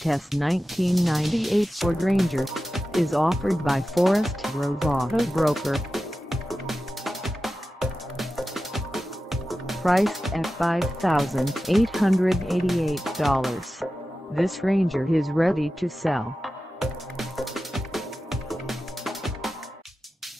Test 1998 Ford Ranger is offered by Forest Grove Auto Broker. Priced at $5,888, this Ranger is ready to sell.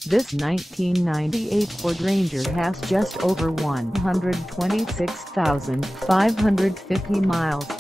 This 1998 Ford Ranger has just over 126,550 miles.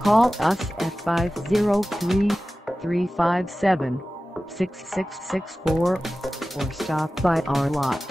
Call us at 503-357-6664 or stop by our lot.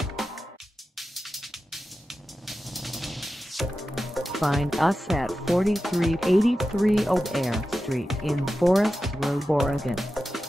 Find us at 4383 Adair Street in Forest Grove, Oregon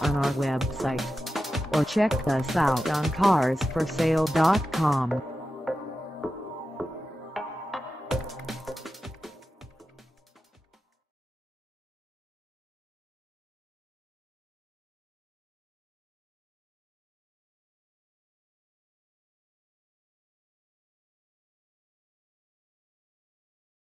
on our website or check us out on carsforsale.com.